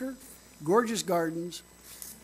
Acre, gorgeous gardens,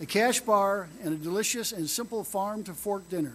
a cash bar, and a delicious and simple farm-to-fork dinner.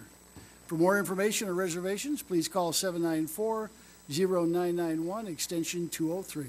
For more information or reservations, please call 794-0991, extension 203.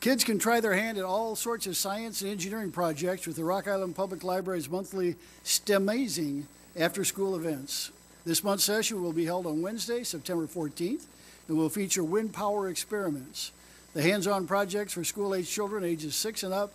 Kids can try their hand at all sorts of science and engineering projects with the Rock Island Public Library's monthly STEMazing after-school events. This month's session will be held on Wednesday, September 14th, and will feature wind power experiments. The hands-on projects for school-age children ages six and up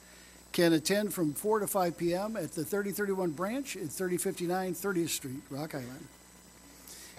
can attend from 4 to 5 p.m. at the 3031 branch at 3059 30th Street, Rock Island.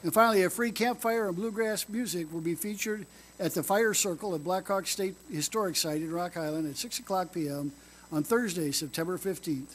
And finally, a free campfire and bluegrass music will be featured at the Fire Circle at Blackhawk State Historic Site in Rock Island at 6 o'clock p.m. on Thursday, September 15th.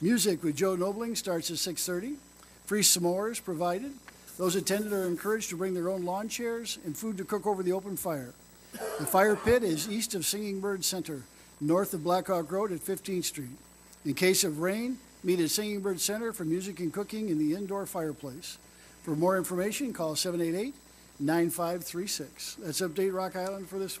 Music with Joe Nobling starts at 6:30. Free s'mores provided. Those attended are encouraged to bring their own lawn chairs and food to cook over the open fire. The fire pit is east of Singing Bird Center, north of Blackhawk Road at 15th Street. In case of rain, meet at Singing Bird Center for music and cooking in the indoor fireplace. For more information, call 788 9536. That's Update Rock Island for this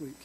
week.